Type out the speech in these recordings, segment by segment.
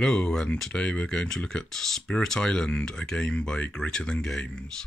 Hello, and today we're going to look at Spirit Island, a game by Greater Than Games.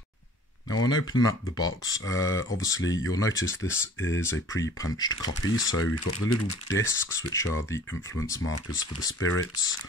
Now, on opening up the box, uh, obviously you'll notice this is a pre-punched copy. So we've got the little discs, which are the influence markers for the spirits,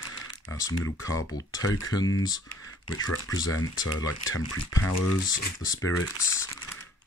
uh, some little cardboard tokens, which represent uh, like temporary powers of the spirits.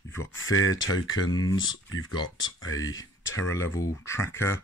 You've got fear tokens, you've got a terror level tracker,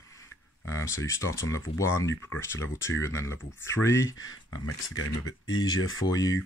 uh, so you start on level 1, you progress to level 2 and then level 3. That makes the game a bit easier for you.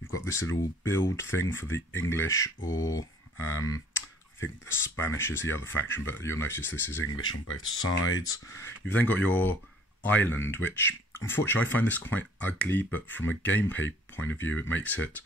You've got this little build thing for the English or um, I think the Spanish is the other faction, but you'll notice this is English on both sides. You've then got your island, which unfortunately I find this quite ugly, but from a gameplay point of view, it makes it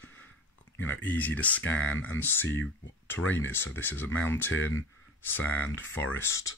you know easy to scan and see what terrain is. So this is a mountain, sand, forest,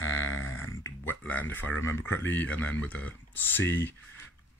and wetland, if I remember correctly, and then with a sea.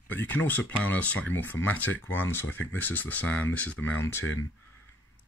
But you can also play on a slightly more thematic one. So I think this is the sand, this is the mountain,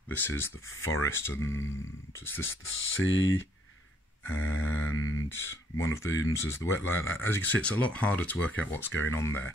this is the forest, and is this the sea? And one of them is the wetland. As you can see, it's a lot harder to work out what's going on there.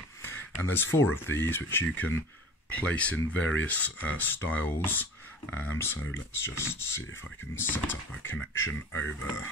And there's four of these, which you can place in various uh, styles. Um, so let's just see if I can set up a connection over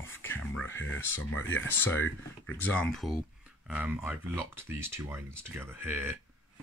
off camera here somewhere. Yeah, so for example, um, I've locked these two islands together here,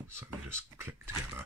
so they just click together.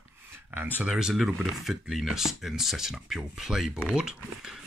And so there is a little bit of fiddliness in setting up your playboard.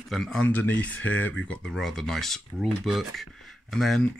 Then underneath here, we've got the rather nice rule book. And then,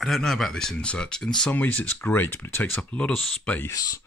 I don't know about this insert. In some ways it's great, but it takes up a lot of space.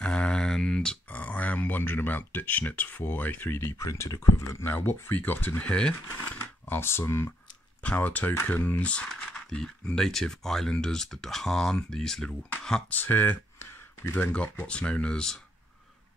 And I am wondering about ditching it for a 3D printed equivalent. Now, what we got in here are some power tokens, the native islanders, the Dahan, these little huts here. We've then got what's known as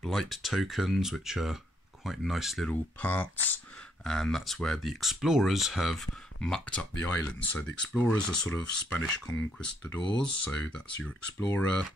blight tokens, which are quite nice little parts. And that's where the explorers have mucked up the island. So the explorers are sort of Spanish conquistadors. So that's your explorer.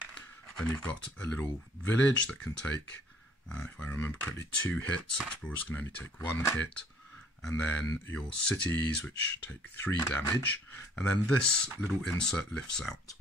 Then you've got a little village that can take, uh, if I remember correctly, two hits. Explorers can only take one hit and then your cities, which take three damage, and then this little insert lifts out.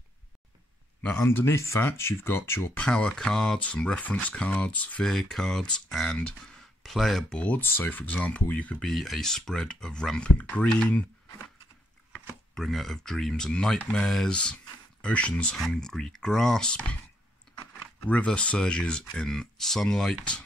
Now underneath that you've got your power cards, some reference cards, fear cards, and player boards. So for example, you could be a spread of rampant green, bringer of dreams and nightmares, ocean's hungry grasp, river surges in sunlight,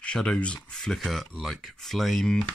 Shadows flicker like flame.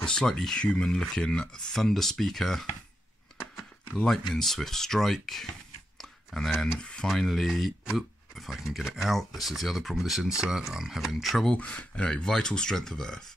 The slightly human looking thunder speaker. Lightning swift strike. And then finally, if I can get it out, this is the other problem with this insert, I'm having trouble. Anyway, vital strength of earth.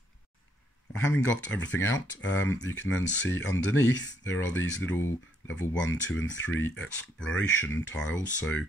Having got everything out, um, you can then see underneath there are these little level 1, 2 and 3 exploration tiles. So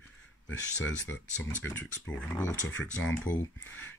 this says that someone's going to explore in water, for example.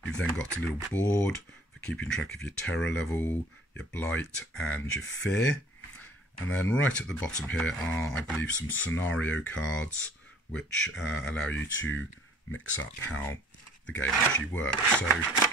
You've then got a little board for keeping track of your terror level, your blight, and your fear. And then right at the bottom here are, I believe, some scenario cards which uh, allow you to mix up how the game actually works. So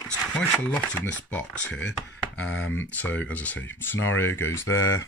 it's quite a lot in this box here. Um, so as I say, scenario goes there.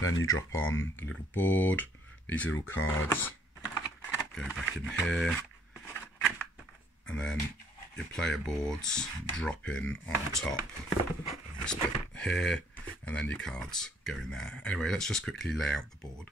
Then you drop on the little board, these little cards go back in here and then your player boards drop in on top of this bit here and then your cards go in there. Anyway, let's just quickly lay out the board.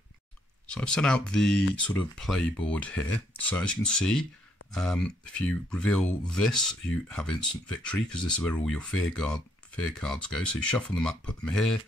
So I've set out the sort of play board here. So as you can see, um, if you reveal this, you have instant victory because this is where all your fear, guard, fear cards go. So you shuffle them up, put them here.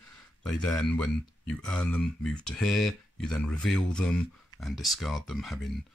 They then, when you earn them, move to here. You then reveal them and discard them, having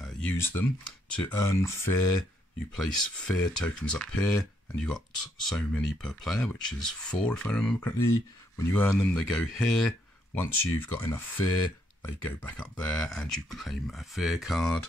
uh, use them. To earn fear, you place fear tokens up here, and you got so many per player, which is four if I remember correctly. When you earn them, they go here. Once you've got enough fear, they go back up there and you claim a fear card.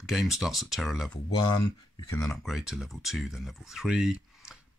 The game starts at terror level 1. You can then upgrade to level 2, then level 3.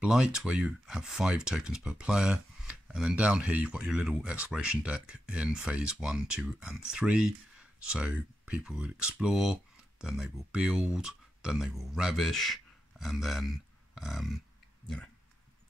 Blight, where you have 5 tokens per player. And then down here, you've got your little exploration deck in phase 1, 2, and 3. So people will explore, then they will build, then they will ravish, and then um, you know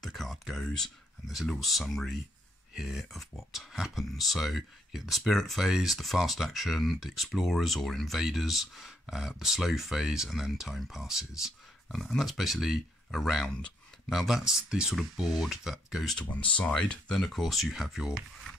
the card goes, and there's a little summary here of what happens. So you get the spirit phase, the fast action, the explorers or invaders, uh, the slow phase, and then time passes. And, and that's basically a round. Now that's the sort of board that goes to one side. Then of course you have your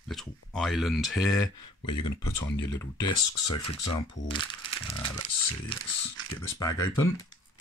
little island here where you're going to put on your little disc. So for example, uh, let's see, let's get this bag open.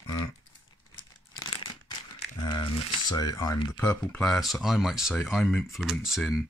Uh, and let's say I'm the purple player. So I might say I'm influencing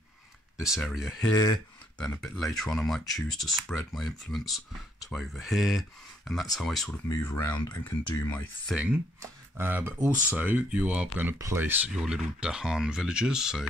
this area here. Then a bit later on, I might choose to spread my influence to over here. And that's how I sort of move around and can do my thing. Uh, but also you are going to place your little Dahan villagers. So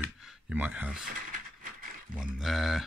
you might have one there,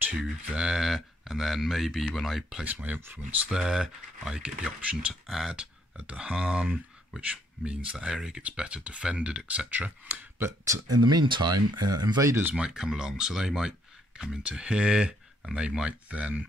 two there, and then maybe when I place my influence there, I get the option to add a Dahan, which means that area gets better defended, etc. But in the meantime, uh, invaders might come along, so they might come into here, and they might then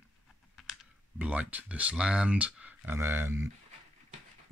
blight this land, and then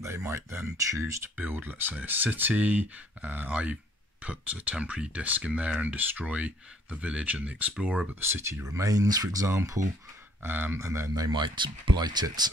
they might then choose to build, let's say, a city. Uh, I put a temporary disk in there and destroy the village and the explorer, but the city remains, for example. Um, and then they might blight it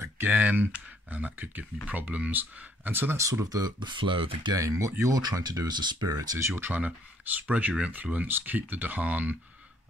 again, and that could give me problems. And so that's sort of the, the flow of the game. What you're trying to do as a spirit is you're trying to spread your influence, keep the Dahan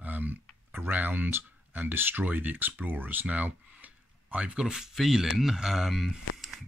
um, around, and destroy the explorers. Now, I've got a feeling um,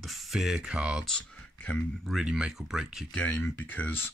the fear cards can really make or break your game because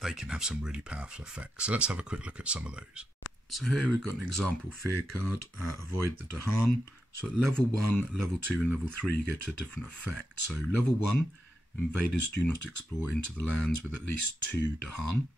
they can have some really powerful effects. So let's have a quick look at some of those. So here we've got an example fear card, uh, avoid the Dahan. So at level 1, level 2 and level 3 you get a different effect. So level 1, invaders do not explore into the lands with at least 2 Dahan.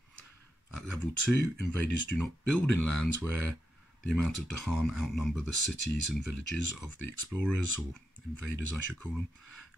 At level 2, invaders do not build in lands where the amount of Dahan outnumber the cities and villages of the explorers, or invaders I should call them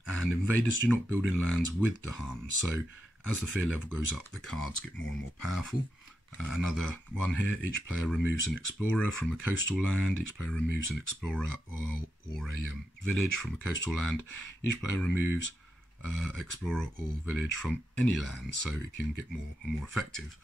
and invaders do not build in lands with the Dahan. So as the fear level goes up, the cards get more and more powerful. Uh, another one here, each player removes an explorer from a coastal land. Each player removes an explorer or, or a um, village from a coastal land. Each player removes uh, explorer or village from any land, so it can get more and more effective.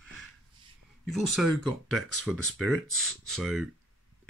You've also got decks for the spirits, so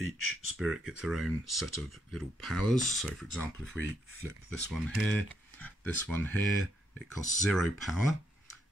each spirit gets their own set of little powers. So for example, if we flip this one here, this one here, it costs zero power.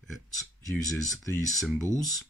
It uses these symbols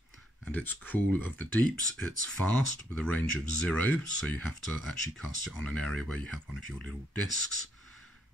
and it's Call of the Deeps. It's fast with a range of zero. So you have to actually cast it on an area where you have one of your little discs.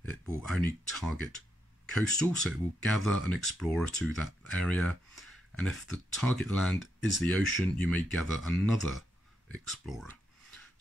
It will only target coastal, so it will gather an explorer to that area. And if the target land is the ocean, you may gather another explorer.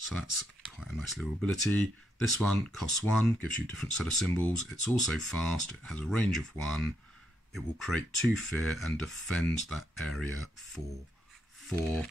So that's quite a nice little ability. This one costs one, gives you a different set of symbols. It's also fast, it has a range of one. It will create two fear and defend that area for four.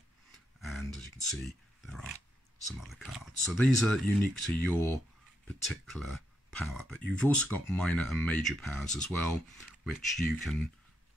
And as you can see, there are some other cards. So these are unique to your particular power, but you've also got minor and major powers as well, which you can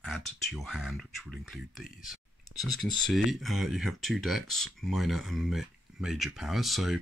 add to your hand, which will include these. So as you can see, uh, you have two decks, minor and major power. So,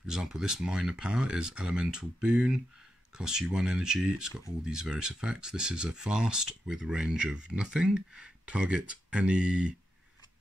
for example, this minor power is Elemental Boon, costs you one energy. It's got all these various effects. This is a fast with range of nothing. Target any.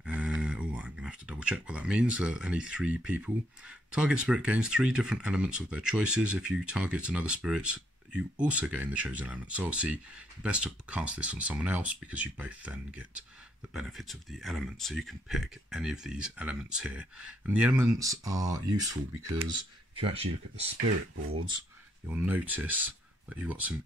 Uh, oh, I'm going to have to double check what that means. Uh, any three people. Target spirit gains three different elements of their choices. If you target another spirit, you also gain the chosen element. So obviously, best to cast this on someone else because you both then get the benefits of the elements. So you can pick any of these elements here. And the elements are useful because if you actually look at the spirit boards, you'll notice that you've got some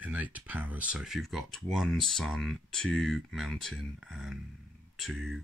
innate powers. So if you've got one sun, two mountain, and two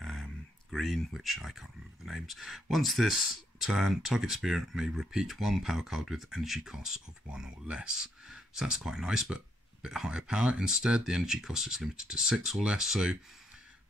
um, green, which I can't remember the names. Once this turn, target spirit may repeat one power card with energy cost of one or less. So that's quite nice, but a bit higher power. Instead, the energy cost is limited to six or less. So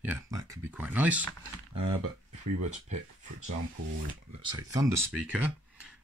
yeah, that could be quite nice. Uh, but if we were to pick, for example, let's say Thunder Speaker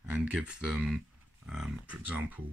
and give them, um, for example,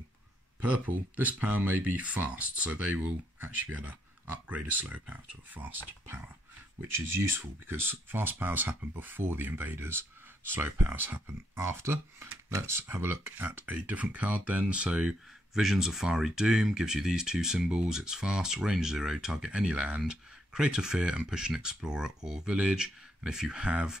purple, this power may be fast. So they will actually be able to upgrade a slow power to a fast power, which is useful because fast powers happen before the invaders, slow powers happen after. Let's have a look at a different card then. So Visions of Fiery Doom gives you these two symbols. It's fast, range zero, target any land, create a fear and push an explorer or village. And if you have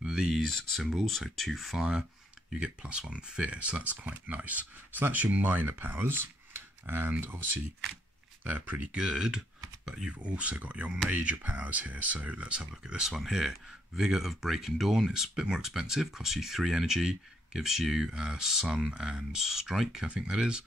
these symbols, so two fire, you get plus one fear. So that's quite nice. So that's your minor powers. And obviously they're pretty good, but you've also got your major powers here. So let's have a look at this one here. Vigor of Breaking Dawn. It's a bit more expensive, costs you three energy, gives you uh, Sun and Strike, I think that is,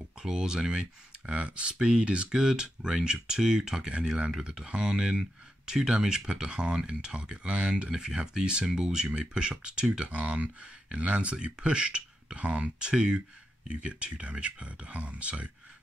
or Claws anyway. Uh, speed is good, range of two, target any land with a Dahan in. 2 damage per Dahan in target land, and if you have these symbols, you may push up to 2 Dahan. In lands that you pushed Dahan 2, you get 2 damage per Dahan. So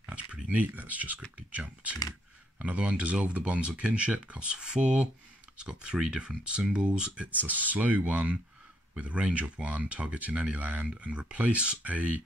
that's pretty neat. Let's just quickly jump to another one. Dissolve the Bonds of Kinship, costs 4. It's got three different symbols. It's a slow one with a range of 1, targeting any land, and replace a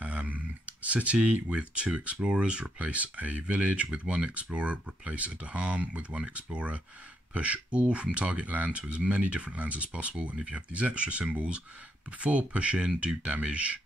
um, city with two explorers, replace a village with one explorer, replace a Dahan with one explorer, push all from target land to as many different lands as possible, and if you have these extra symbols, before push in, do damage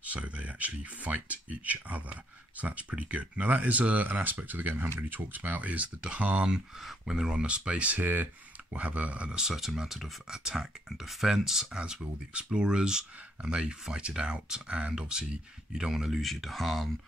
so they actually fight each other. So that's pretty good. Now that is a, an aspect of the game I haven't really talked about, is the Dahan, when they're on the space here, will have a, a, certain amount of attack and defense, as will the explorers, and they fight it out. And obviously, you don't want to lose your Dahan,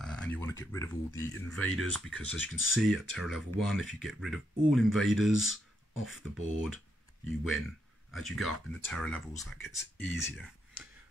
uh, and you want to get rid of all the invaders because, as you can see at terror level one, if you get rid of all invaders off the board, you win. As you go up in the terror levels, that gets easier.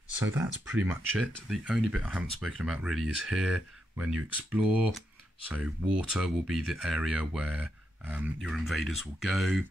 So that's pretty much it. The only bit I haven't spoken about really is here when you explore. So water will be the area where um, your invaders will go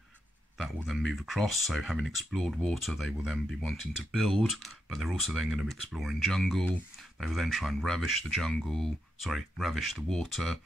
that will then move across. So having explored water, they will then be wanting to build, but they're also then going to be exploring jungle. They will then try and ravish the jungle, sorry, ravish the water,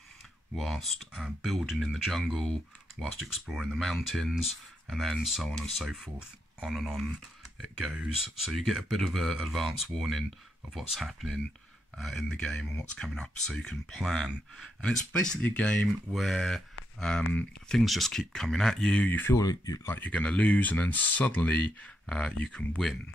whilst uh, building in the jungle, whilst exploring the mountains, and then so on and so forth, on and on it goes. So you get a bit of an advance warning of what's happening uh, in the game and what's coming up so you can plan. And it's basically a game where um, things just keep coming at you. You feel like you're going to lose, and then suddenly uh, you can win.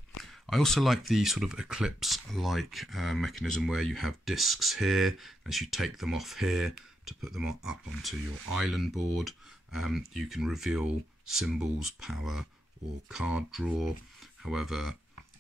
I also like the sort of eclipse-like uh, mechanism where you have discs here. As you take them off here to put them up onto your island board, um, you can reveal symbols, power, or card draw. However,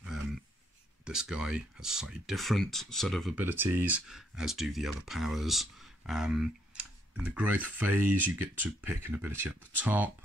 um, this guy has a slightly different set of abilities, as do the other powers. Um, in the growth phase, you get to pick an ability at the top.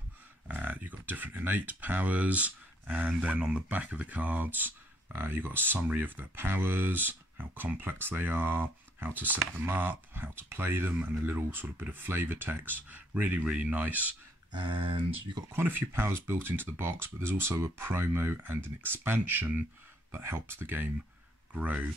Uh, you've got different innate powers, and then on the back of the cards, uh, you've got a summary of their powers, how complex they are, how to set them up, how to play them, and a little sort of bit of flavor text. Really, really nice. And you've got quite a few powers built into the box, but there's also a promo and an expansion that helps the game grow.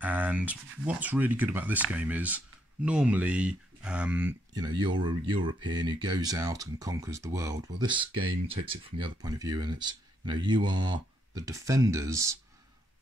And what's really good about this game is normally um, you know, you're a European who goes out and conquers the world. Well, this game takes it from the other point of view, and it's you know you are the defenders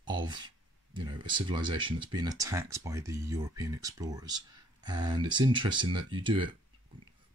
of you know a civilization that's been attacked by the European explorers, and it's interesting that you do it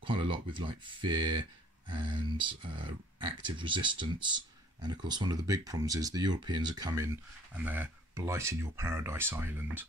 quite a lot with like fear and uh, active resistance. And of course, one of the big problems is the Europeans are coming and they're blighting your paradise island.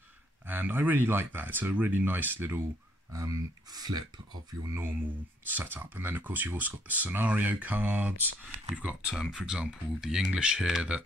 And I really like that. It's a really nice little um, flip of your normal setup. And then, of course, you've also got the scenario cards. You've got, um, for example, the English here that,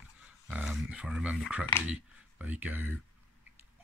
um, if I remember correctly, they go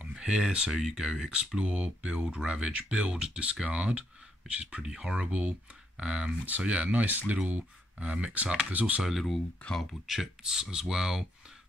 on here. So you go explore, build, ravage, build, discard, which is pretty horrible. Um, so yeah, nice little uh, mix up. There's also little cardboard chips as well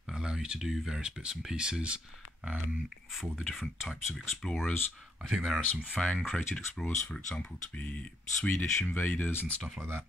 that allow you to do various bits and pieces um, for the different types of explorers. I think there are some fan created explorers, for example, to be Swedish invaders and stuff like that.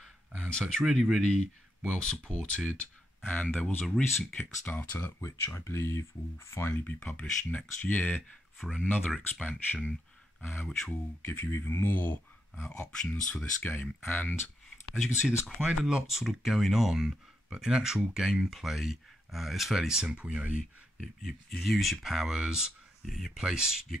And so it's really, really well supported. And there was a recent Kickstarter, which I believe will finally be published next year for another expansion, uh, which will give you even more uh, options for this game. And as you can see, there's quite a lot sort of going on, but in actual gameplay, uh, it's fairly simple. You know, you, you, you use your powers, you place your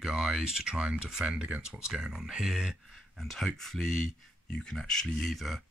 guys to try and defend against what's going on here, and hopefully you can actually either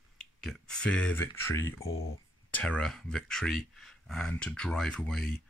get fear victory or terror victory, and to drive away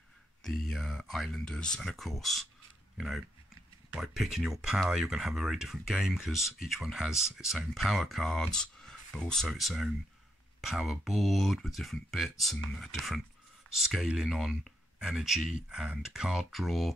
the uh, islanders. And of course, you know, by picking your power, you're going to have a very different game because each one has its own power cards. but also its own power board with different bits and a different scaling on energy and card draw.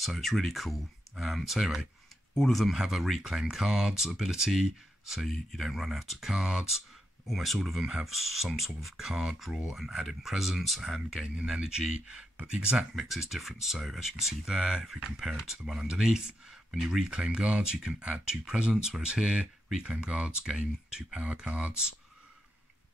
So it's really cool. Um, so anyway, all of them have a reclaim cards ability, so you, you don't run out of cards. Almost all of them have some sort of card draw and add in presence and gain in energy, but the exact mix is different. So as you can see there, if we compare it to the one underneath, when you reclaim guards, you can add two presence, whereas here, reclaim guards gain two power cards,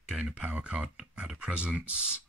gain a power card, add a presence.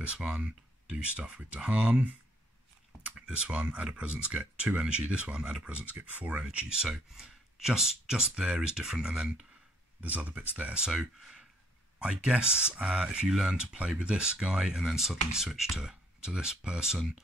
This one, do stuff with Dahan. This one, add a presence, get two energy. This one, add a presence, get four energy. So just just there is different, and then there's other bits there. So I guess uh, if you learn to play with this guy and then suddenly switch to to this person,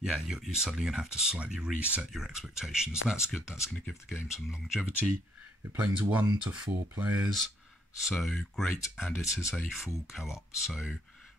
yeah, you're, you're suddenly going to have to slightly reset your expectations. That's good. That's going to give the game some longevity. It plays one to four players, so great, and it is a full co-op. So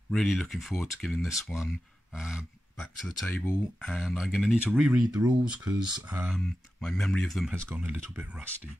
really looking forward to getting this one uh, back to the table, and I'm going to need to reread the rules because um, my memory of them has gone a little bit rusty.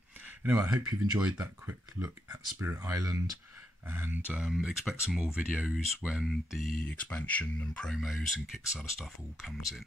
Anyway, I hope you've enjoyed that quick look at Spirit Island and um, expect some more videos when the expansion and promos and Kickstarter stuff all comes in.